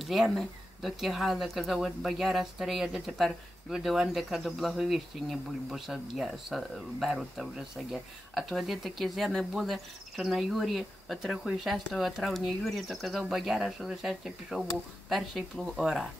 зими докигали, казав, от бояра старий, де тепер люди вандика до благовіщення бульбу беруть та вже садять. А тоді такі зими були, що на Юрі, от рахуй 6 травня Юрі, то казав бояра, що лише ще пішов був перший плуг орати.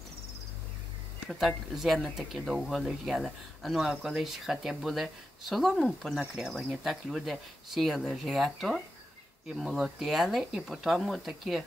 Що так зими такі довго лежали. А ну а колись хати були соломом понакривані, так люди сіяли жито і молотили, і потім такі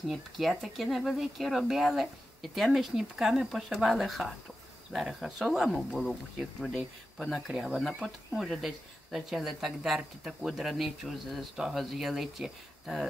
сніпки такі невеликі робили, і тими сніпками пошивали хату. Зверха солому було у всіх людей понакривана. Потім вже десь почали так дерти таку драницю з, з того з ялиці та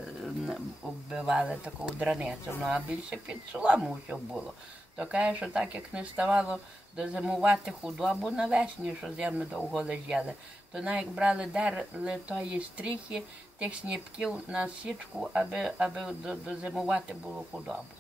оббивали таку драницю. Ну а більше під солому все було. То каже, що так як не ставало дозимувати худобу навесні, що зими довго лежали, то навіть брали дерли тої стріхи, тих сніпків на січку, аби, аби дозимувати було худобу.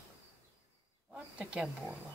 От таке було.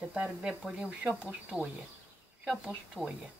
Тепер би полів, що пустує, що пустує.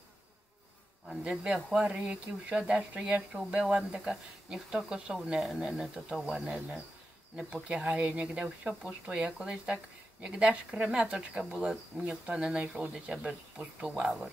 Он де дві гори, які все дещо є, що вбив Андика, ніхто косов не, не, не, тотова, не, не, не покигає ніде, все пустує. А колись так, ніде ж креметочка була, ніхто не знайшов десь, аби пустувало.